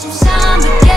shine, but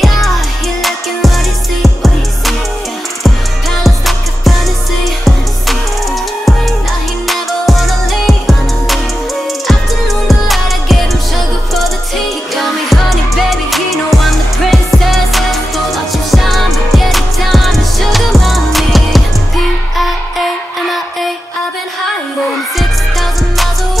I'm going 6,000 miles away.